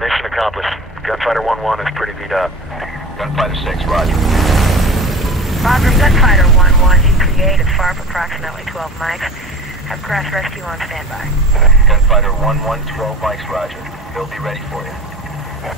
Mission accomplished. Gunfighter 1-1 is pretty beat up. Gunfighter 6, roger. Roger, Gunfighter 1-1, ETA is FARP approximately 12 mics. Have crash rescue on standby. Gunfighter 1-1, 12 mics, roger. They'll be ready for you.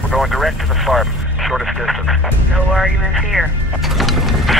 We're going direct to the FARP. Shortest distance. No arguments here.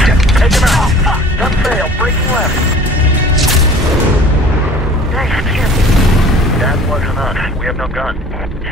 Shit, take him out! Gun fail, breaking left. Nice kill. That wasn't us. We have no gun.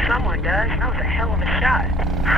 Someone does. That was a hell of a shot.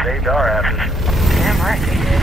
Saved our asses. Damn right they did.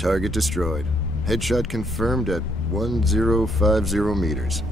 Target destroyed. Headshot confirmed at 1050 meters.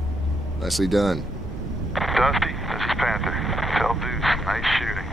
Nicely done. Dusty, this is Panther. Tell Deuce, nice shooting.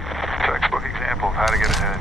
Textbook example of how to get ahead.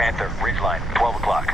Panther, ridgeline, 12 o'clock.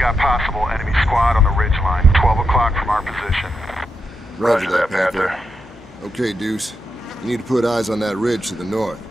Got possible enemy squad on the ridge line, 12 o'clock from our position. Roger, that, Panther. Okay, Deuce. You need to put eyes on that ridge to the north.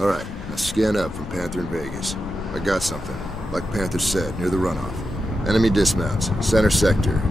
All right, now scan up from Panther in Vegas. I got something. Like Panther said, near the runoff. Enemy dismounts, center sector,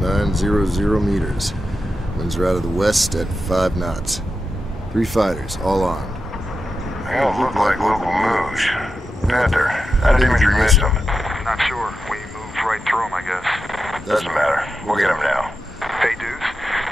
900 meters. Winds are out of the west at 5 knots. Three fighters, all armed. They don't look like local moves. Panther, that imagery missed them. Not sure. We moved right through them, I guess. Doesn't matter. We'll get them now. Hey, Deuce,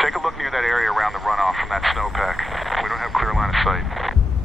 take a look near that area around the runoff from that snowpack. We don't have clear line of sight.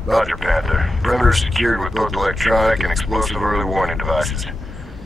Roger, Panther. Perimeter secured with both electronic and explosive early warning devices.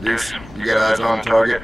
Deuce, you got eyes on target?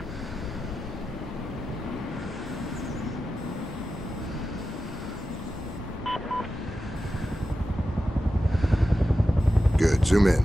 Good, zoom in.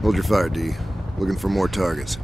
Hold your fire, D. Looking for more targets.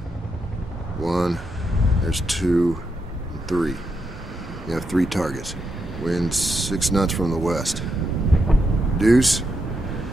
One, there's two, and three. You have three targets. Wind six knots from the west. Deuce,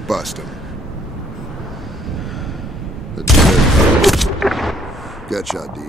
bust him. That's good. Gut shot, D.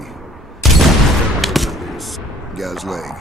Got leg.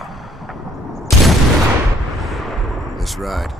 Nice ride.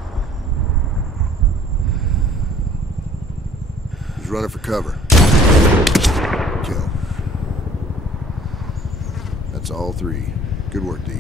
He's running for cover. Kill. All three. Good work, D.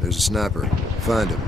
There's a sniper. Find him.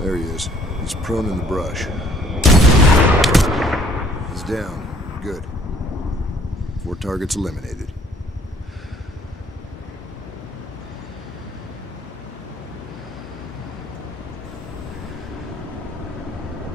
There he is. He's prone in the brush. He's down. Good. Four targets eliminated.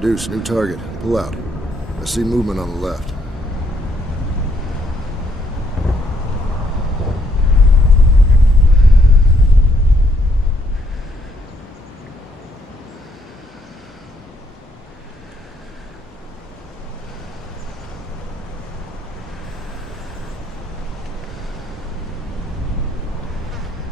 Deuce, new target. Pull out. I see movement on the left.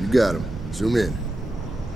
You got him. Zoom in.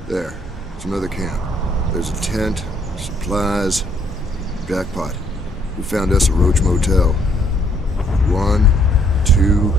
There. It's another camp. There's a tent, supplies, jackpot. We found us a Roach Motel. One, two,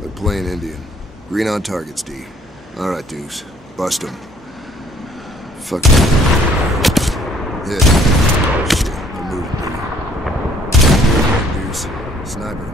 they're playing Indian. Green on targets, D. All right, Deuce. Bust them. Fuck. Hit. Oh, shit, they're moving, D. Deuce. Sniper.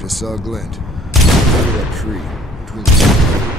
Just saw glint. Over that tree. Between the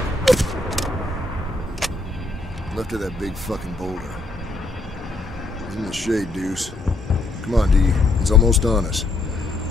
Left of that big fucking boulder. In the shade, Deuce. Come on, D. He's almost on us.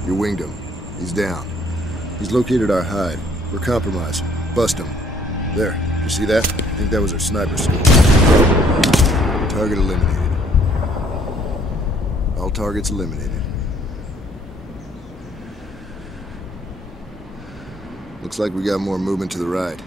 You winged him. He's down. He's located our hide. We're compromised. Bust him. There. You see that? I think that was our sniper scope. Target eliminated. All targets eliminated. Looks like we got more movement to the right.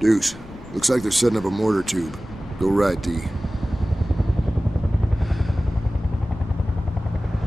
Deuce, looks like they're setting up a mortar tube. Go right, D.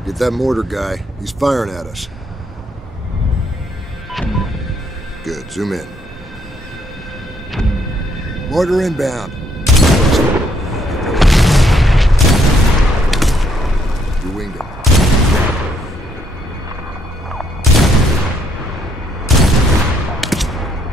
Get that mortar guy. He's firing at us. Good. Zoom in. Mortar inbound. You winged him.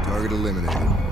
Target eliminated.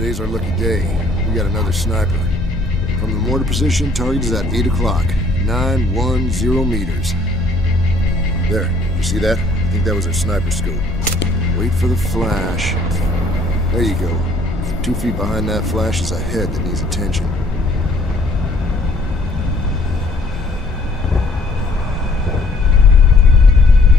Today's our lucky day. We got another sniper. From the mortar position, target is at 8 o'clock. 910 meters. There, you see that? I think that was our sniper scope. Wait for the flash. There you go. Two feet behind that flash is a head that needs attention.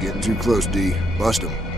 Getting too close, D. Bust him.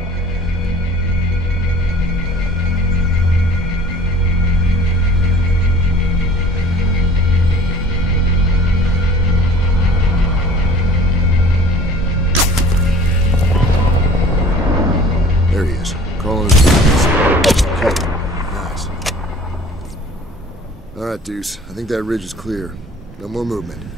I think that ridge is clear. No more movement.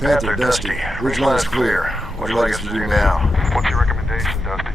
Panther, Dusty. Ridge line's clear. What would you like us to do now? What's your recommendation, Dusty?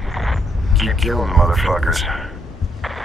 Keep killing the motherfuckers.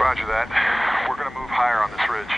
Roger that. We're gonna move higher on this ridge.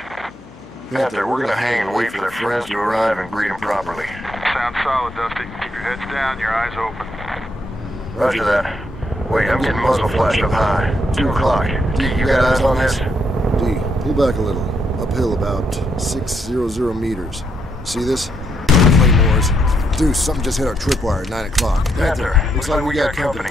Panther, we're gonna hang and wait for their friends to arrive and greet them properly. Sounds solid, Dusty. Keep your heads down, your eyes open. Roger that. Wait, I'm getting muzzle flash up high. Two o'clock. D, you got eyes on this? D, pull back a little. Uphill about 600 meters. See this? Claymores. Deuce, something just hit our tripwire at 9 o'clock. Panther, looks like we got company.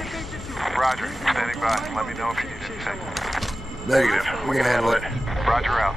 Roger. Standing by. Let me know if you need anything. Negative. We can handle it. Roger out.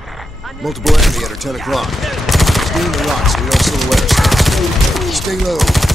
Multiple enemy at her 10 o'clock. Screen the rocks so we don't silhouette ourselves. Stay low.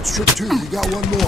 That's trip two. We got one more.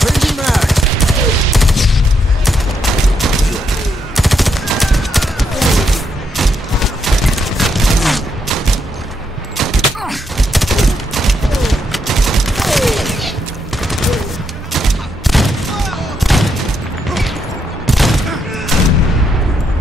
Changing mag.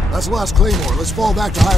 That's the last Claymore. Let's fall back to higher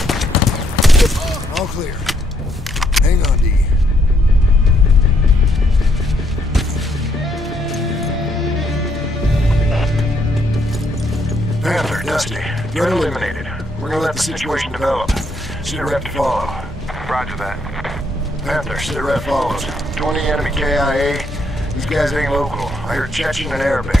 Chechen and Arabic.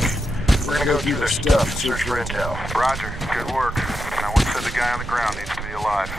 We're gonna go through their stuff and search for intel. Roger. Good work. Now, once said the guy on the ground needs to be alive.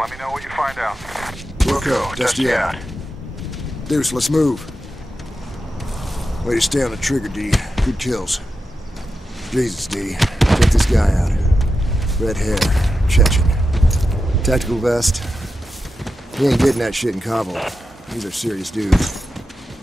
Let me know what you find out. Wilco, Dusty out. Deuce, let's move. Way to stay on the trigger, D. Good kills. Jesus, D. Check this guy out. Red hair, Chechen. Tactical vest. He ain't getting that shit in Kabul. These are serious dudes.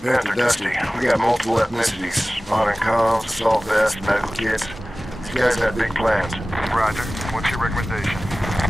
Panther, Dusty, we got multiple ethnicities. Modern comms, assault vests, medical kits. These guys have big plans. Roger. What's your recommendation?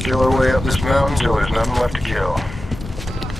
Kill our way up this mountain till there's nothing left to kill.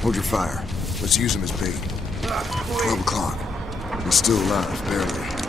Hold your fire. Let's use them as bait. 12 o'clock. He's still alive, barely.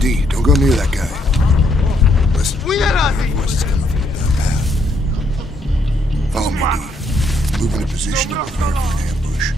D, don't go near that guy. Listen. Voices coming from the path. Follow me, D. Move into position and prepare for an ambush.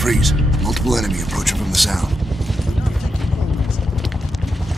Freeze. Multiple enemy approaching from the south.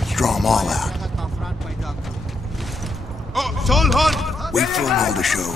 Let's draw them all out. Oh! Wait for them all to show.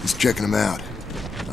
He's checking them out.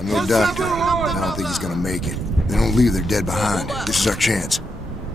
I'm no doctor, I don't think he's gonna make it. They don't leave their dead behind. This is our chance.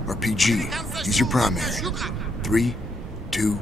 RPG. he's your primary. Three, two,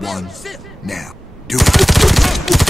one, now. Do it.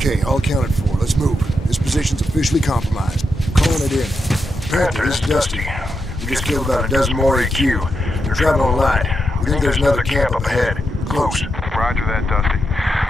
Okay, all accounted for. Let's move. This position's officially compromised. I'm calling it in. Panther, this is Dusty. We just killed about a dozen more AQ. They're traveling light. We think there's another camp up ahead. Close. Roger that, Dusty.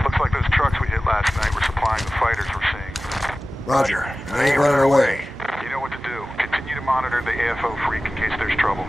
Looks like those trucks we hit last night were supplying the fighters we're seeing. Roger. I ain't running away. You know what to do. Continue to monitor the AFO freak in case there's trouble.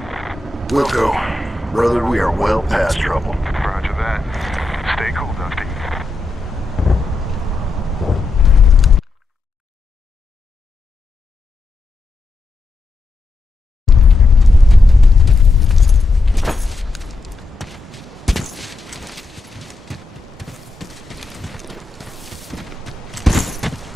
Wilco, brother, we are well past trouble. Roger that. Stay cool, Dusty.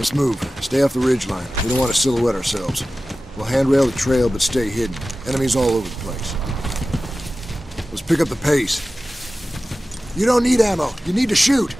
Let's move. Stay off the ridgeline. We don't want to silhouette ourselves. We'll handrail the trail, but stay hidden. Enemies all over the place. Let's pick up the pace. You don't need ammo. You need to shoot.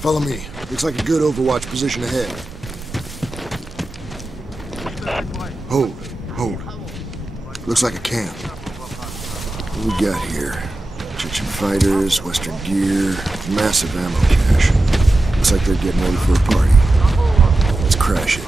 Follow me. Looks like a good overwatch position ahead. Hold. Hold. Looks like a camp. What we got here? Chechen fighters, Western gear, massive ammo cache. Looks like they're getting ready for a party. Let's crash it.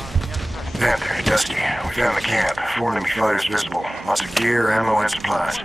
Panther, Dusty, we found the camp. Four enemy fighters visible. Lots of gear, ammo, and supplies.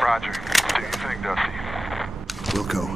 Roger. Do you think, Dusty? Wilco,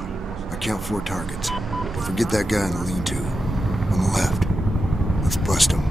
I count four targets. Don't forget that guy in the lean-to. On the left. Let's bust him.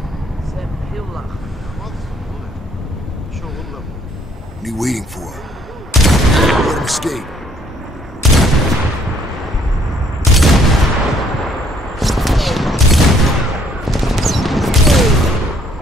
What are you waiting for? Let him escape.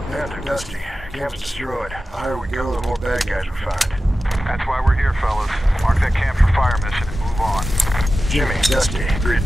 Panther, Dusty, camp's destroyed. The higher we go, the more bad guys we find. That's why we're here, fellas. Mark that camp for fire mission and move on. Jimmy, Dusty, grid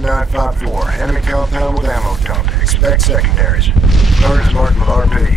285954. Enemy compound with ammo dumped. Expect secondaries. Target's marked with RP.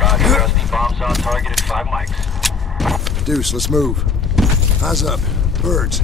Roger, Dusty. Bombs on target at 5 mics. Deuce, let's move. Eyes up. Birds.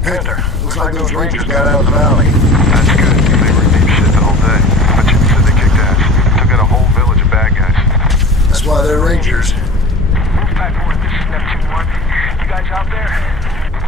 Panther, looks like those rangers got out of the valley. That's good. They were deep shit the whole day. But Jimmy said they kicked ass. Took out a whole village of bad guys. That's why they're rangers. Wolfpack 1, this is Neptune 1. You guys out there?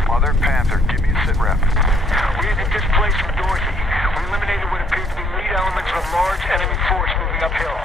Mother Panther, give me a sit rep. We had this place from Dorothy. We eliminated what appeared to be lead elements of a large enemy force moving uphill.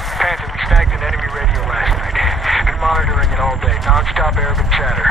Panther, we snagged an enemy radio last night. Been monitoring it all day. Non-stop Arabic chatter.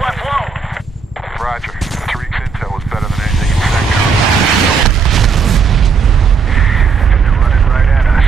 Left low! Roger. Tariq's intel was better than anything in sector. They're running right at us.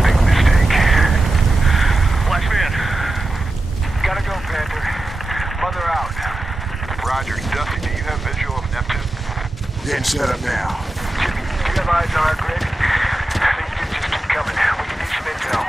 Big mistake. Watch me in. Gotta go, Panther. Mother out. Roger. Dusty, do you have visual of Neptune? Getting set up now. Jimmy, do you have eyes on our grid? These dudes just keep coming. We can use some intel.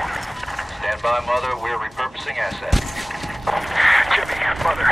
Stand by, Mother. We're repurposing assets. Jimmy, Mother,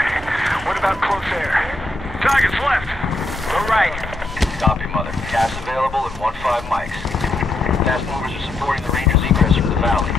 what about close air? Target's left. We're right. Copy, Mother. Gas available at 1-5 mics. Fast movers are supporting the Rangers egress from the valley.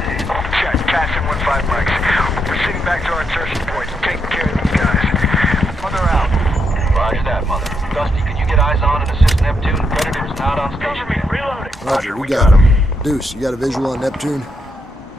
Check. Passing 1-5 mics. We're proceeding back to our insertion point. Taking care of these guys. Mother out. Roger that, Mother. Dusty, can you get eyes on and assist Neptune? Predator is not on Cover station me. Reloading. Roger, we got him. Deuce, you got a visual on Neptune?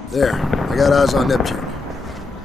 There, I got eyes on Neptune.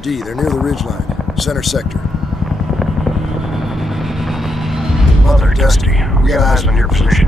D, they're near the ridgeline, center sector. Mother, Dusty, we got eyes on your position.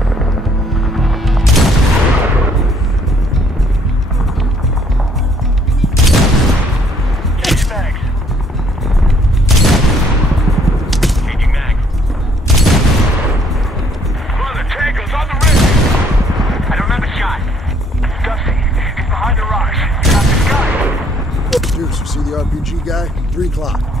RPG guy, 3 o'clock.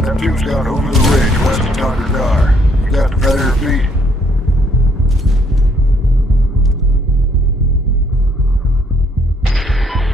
That tube's over the ridge west of Takur Ghar. You got the predator feed?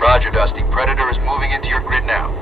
Roger, Dusty. Predator is moving into your grid now.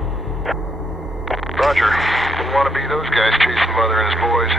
Roger. Didn't want to be those guys chasing Mother and his boys.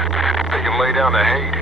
They can lay down the hate.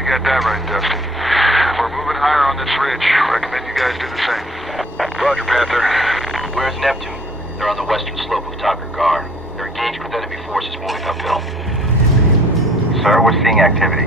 You got that right, Dusty. We're moving higher on this ridge. Recommend you guys do the same. Roger, Panther. Where's Neptune? They're on the western slope of Takur Ghar. They're engaged with enemy forces moving uphill. Sir, we're seeing activity.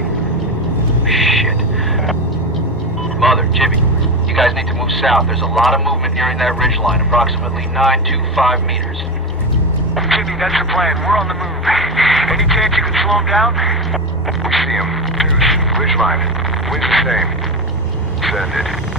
Shit. Mother, Jimmy, you guys need to move south. There's a lot of movement nearing that ridge line, approximately 925 meters. Jimmy, that's the plan. We're on the move. Any chance you can slow them down? We see him. Deuce. Ridgeline. Wind's the same. Send it.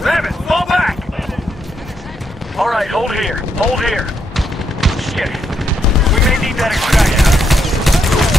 Rabbit, fall back. All right, hold here. Hold here. Shit. We may need that extraction.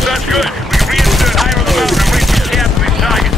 That's good. We can reinsert higher on the mountain and reach the camp with target.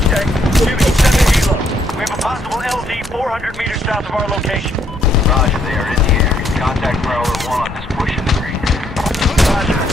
Jimmy, send me helo. We have a possible LZ 400 meters south of our location. Roger, they are in the air. Contact Prowler 1 on this push in the green. Roger.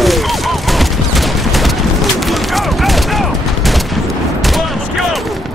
Move, move, move. Go, go, go! Come on, let's go!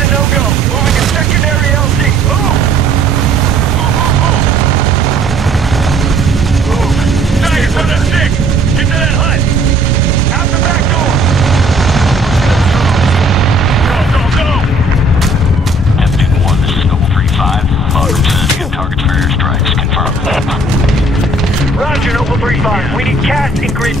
rate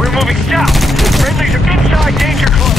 We're moving south. Friendlies are inside danger close.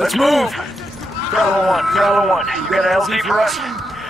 Let's move! Bravo 1, Bravo 1, you got an LZ for us?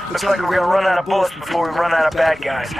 Looks like we're gonna run out of bullets before we run out of bad guys.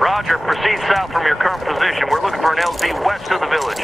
Roger, proceed south from your current position. We're looking for an LZ west of the village.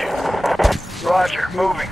Roger, moving.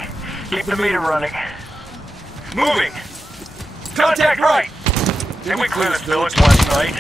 Keep the meter running. Moving! Contact right! Did we clear this village last night?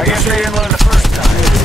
I guess they didn't learn the first time.